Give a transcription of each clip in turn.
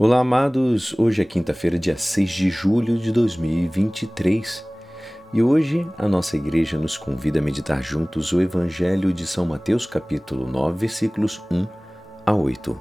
Olá, amados. Hoje é quinta-feira, dia 6 de julho de 2023. E hoje a nossa igreja nos convida a meditar juntos o Evangelho de São Mateus, capítulo 9, versículos 1 a 8.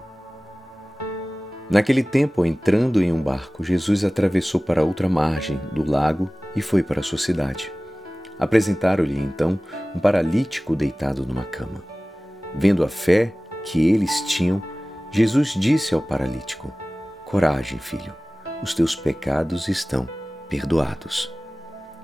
Naquele tempo, entrando em um barco, Jesus atravessou para outra margem do lago e foi para a sua cidade. Apresentaram-lhe então um paralítico deitado numa cama. Vendo a fé que eles tinham, Jesus disse ao paralítico: Coragem, filho, os teus pecados estão perdoados.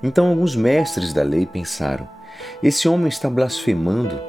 Então alguns mestres da lei pensaram: esse homem está blasfemando.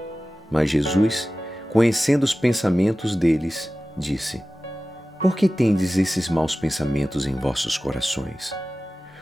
Mas Jesus, conhecendo os pensamentos deles, disse: Por que tendes esses maus pensamentos em vossos corações?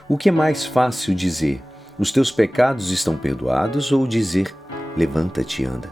O que é mais fácil dizer: Os teus pecados estão perdoados, ou dizer: Levanta-te e anda?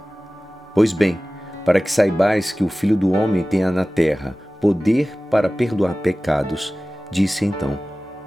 Pois bem, para que saibais que o Filho do Homem tenha na terra poder para perdoar pecados, disse então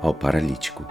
ao paralítico: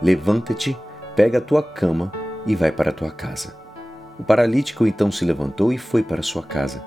Levanta-te, pega a tua cama e vai para a tua casa. O paralítico então se levantou e foi para sua casa.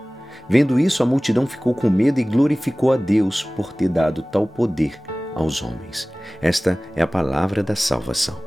Vendo isso, a multidão ficou com medo e glorificou a Deus por ter dado tal poder aos homens. Esta é a palavra da salvação.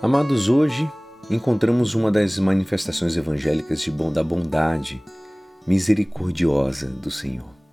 Amados, hoje encontramos uma das manifestações evangélicas de bom, da bondade misericordiosa do Senhor.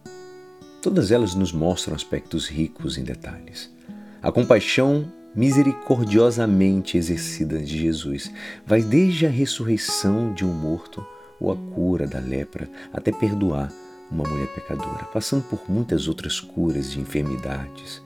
Todas elas nos mostram aspectos ricos em detalhes. A compaixão misericordiosamente exercida de Jesus vai desde a ressurreição de um morto ou a cura da lepra até perdoar uma mulher pecadora, passando por muitas outras curas de enfermidades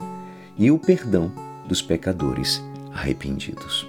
e o perdão dos pecadores arrependidos.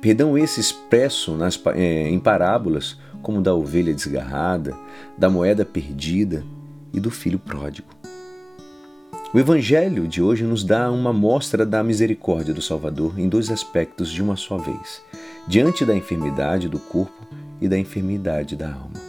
Perdão esse expresso nas, é, em parábolas como da ovelha desgarrada, da moeda perdida e do filho pródigo. O Evangelho de hoje nos dá uma mostra da misericórdia do Salvador em dois aspectos de uma só vez: diante da enfermidade do corpo e da enfermidade da alma.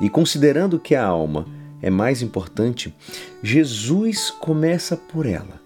E considerando que a alma é mais importante, Jesus começa por ela.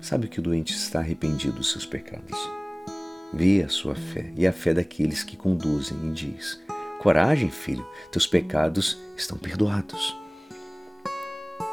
Sabe que o doente está arrependido dos seus pecados. Vê a sua fé e a fé daqueles que conduzem e diz: Coragem, filho, teus pecados estão perdoados.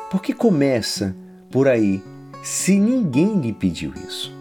Por que começa por aí se ninguém lhe pediu isso?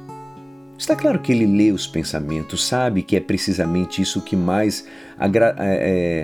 Está claro que ele lê os pensamentos, sabe que é precisamente isso que mais agra é,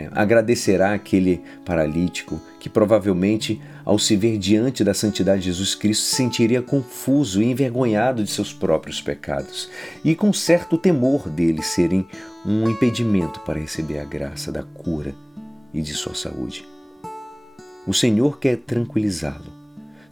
é, agradecerá aquele paralítico, que provavelmente, ao se ver diante da santidade de Jesus Cristo, se sentiria confuso e envergonhado de seus próprios pecados, e com certo temor deles serem um impedimento para receber a graça da cura e de sua saúde. O Senhor quer tranquilizá-lo.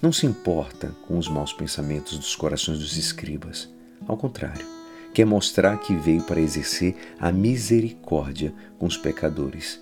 Não se importa com os maus pensamentos dos corações dos escribas. Ao contrário, quer mostrar que veio para exercer a misericórdia com os pecadores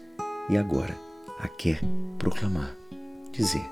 e agora a quer proclamar, dizer.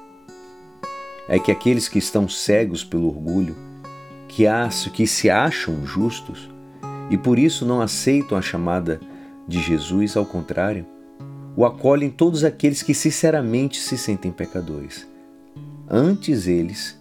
É que aqueles que estão cegos pelo orgulho, que, acham, que se acham justos e por isso não aceitam a chamada de Jesus, ao contrário, o acolhem todos aqueles que sinceramente se sentem pecadores. Antes eles,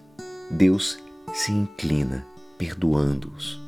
Deus se inclina, perdoando-os.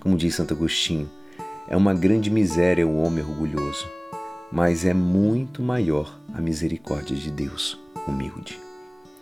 Como diz Santo Agostinho, é uma grande miséria o homem orgulhoso, mas é muito maior a misericórdia de Deus, humilde.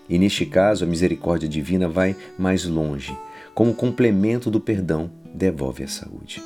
E neste caso, a misericórdia divina vai mais longe. Como complemento do perdão, devolve a saúde.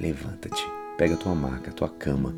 Levanta-te, pega tua maca, tua cama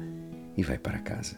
e vai para casa.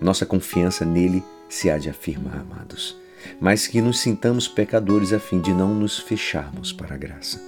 Nossa confiança nele se há de afirmar, amados, mas que nos sintamos pecadores a fim de não nos fecharmos para a graça.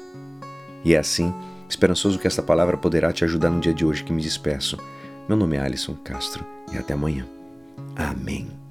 E é assim, esperançoso que esta palavra poderá te ajudar no dia de hoje que me despeço. Meu nome é Alisson Castro e até amanhã. Amém.